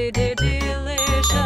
birthday, dear Dilisha.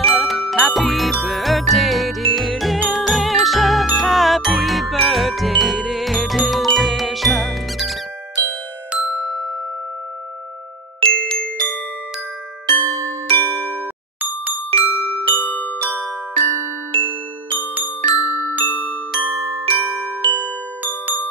Happy birthday, dear Dilisha. Happy birthday, dear Dilisha.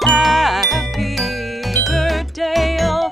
Happy birthday, oh.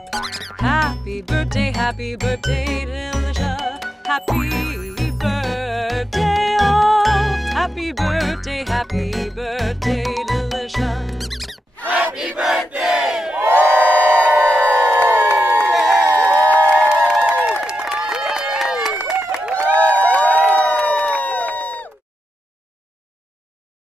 Happy birthday, happy birthday, Dilisha. Happy